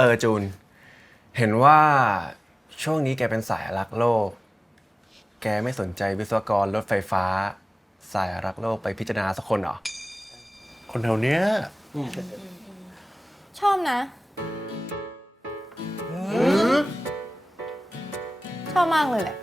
เออจูน เห็นว่าช่วงนี้แกเป็นสายรักโลก แกไม่สนใจวิศวกรรถไฟฟ้า สายรักโลกไปพิจารณาสักคนเหรอ คนแถวเนี้ยชอบนะ ชอบมากเลยแหละ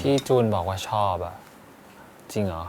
ที่จูนบอกว่าชอบอะจริงเหรอ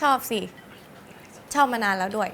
ชอบสิ ชอบมานานแล้วด้วย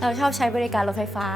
เราชอบใช้บริการรถไฟฟ้า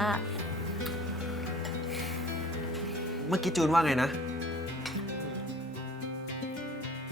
เมื่อกี้จูนว่าไงนะ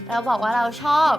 เราบอกว่าเราชอบ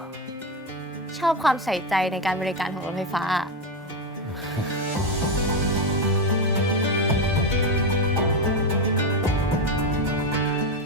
ชอบความใส่ใจในการบริการของรถไฟฟ้า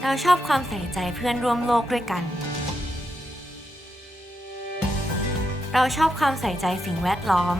เราชอบความใส่ใจเพื่อนร่วมโลกด้วยกัน เราชอบความใส่ใจสิ่งแวดล้อม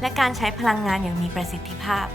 และการใช้พลังงานอย่างมีประสิทธิภาพ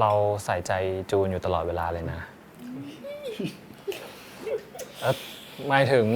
เราใส่ใจจูนอยู่ตลอดเวลาเลยนะเอ่อ หมายถึง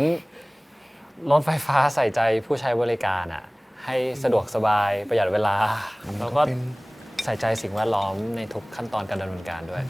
รถไฟฟ้าใส่ใจผู้ใช้บริการอะให้สะดวกสบายประหยัดเวลา แล้วก็ใส่ใจสิ่งแวดล้อมในทุกขั้นตอนการดำเนินการด้วย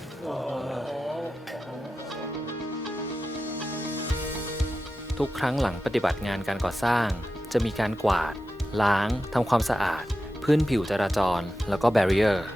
ทุกครั้งหลังปฏิบัติงานการก่อสร้าง จะมีการกวาด ล้างทำความสะอาด พื้นผิวจราจร แล้วก็แบรียร์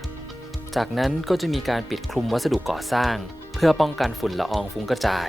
จากนั้นก็จะมีการปิดคลุมวัสดุก่อสร้าง เพื่อป้องกันฝุ่นละอองฟุ้งกระจาย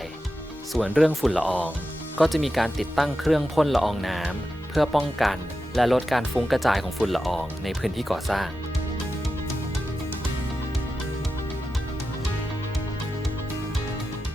ส่วนเรื่องฝุ่นละออง ก็จะมีการติดตั้งเครื่องพ่นละอองน้ำเพื่อป้องกันและลดการฟุ้งกระจายของฝุ่นละอองในพื้นที่ก่อสร้าง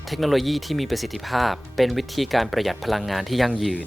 เทคโนโลยีที่มีประสิทธิภาพ เป็นวิธีการประหยัดพลังงานที่ยั่งยืน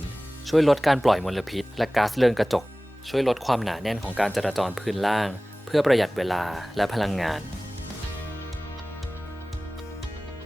ช่วยลดการปล่อยมลพิษ และก๊าซเรือนกระจก ช่วยลดความหนาแน่นของการจราจรพื้นล่าง เพื่อประหยัดเวลาและพลังงาน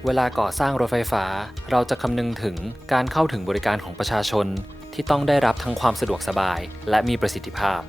เวลาก่อสร้างรถไฟฟ้า เราจะคำนึงถึงการเข้าถึงบริการของประชาชน ที่ต้องได้รับทั้งความสะดวกสบาย และมีประสิทธิภาพ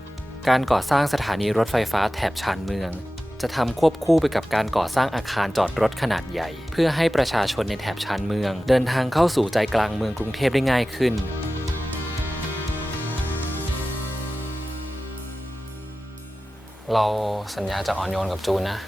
การก่อสร้างสถานีรถไฟฟ้าแถบชานเมือง จะทำควบคู่ไปกับการก่อสร้างอาคารจอดรถขนาดใหญ่ เพื่อให้ประชาชนในแถบชานเมือง เดินทางเข้าสู่ใจกลางเมืองกรุงเทพได้ง่ายขึ้นเราสัญญาจะอ่อนโยนกับจูนนะ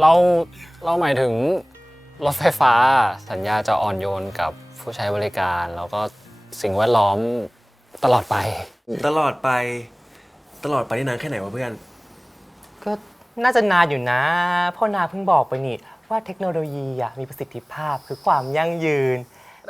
เราเราหมายถึงรถไฟฟ้าสัญญาจะอ่อนโยนกับผู้ใช้บริการ แล้วก็สิ่งแวดล้อมตลอดไป ตลอดไปตลอดไปนี่นานแค่ไหนวะเพื่อน ก็น่าจะนานอยู่นะเพ่อนาเพิ่งบอกไปนี่ ว่าเทคโนโลยีอะมีประสิทธิภาพคือความยั่งยืน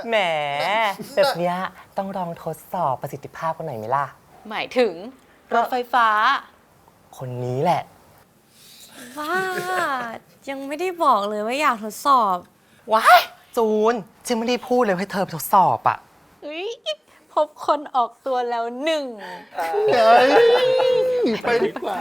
แหมแบบเนี้ยต้องลองทดสอบประสิทธิภาพกันหน่อยไหมล่ะ หมายถึงรถไฟฟ้า คนนี้แหละ ว่ายังไม่ได้บอกเลยว่าอยากทดสอบว้ายจูนฉันไม่ได้พูดเลยให้เธอไปทดสอบอะเฮ้ยพบคนออกตัวแล้วหนึ่งไปดีกว่า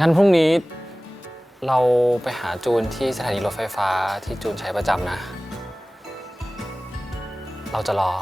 งั้นพรุ่งนี้ เราไปหาจูนที่สถานีรถไฟฟ้าที่จูนใช้ประจำนะ เราจะรอ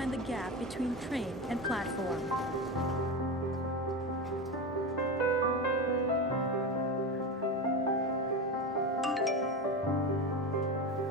mind the gap between train and platform.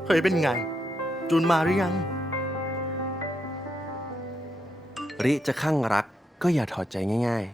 เฮ้ยเป็นไง จูนมาหรือยัง ริจะข้างรักก็อย่าถอดใจง่าย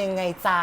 ยังไงจ๊ะ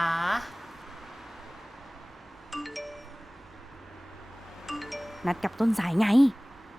นัดกับต้นสายไง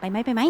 ไปไหมไปไหม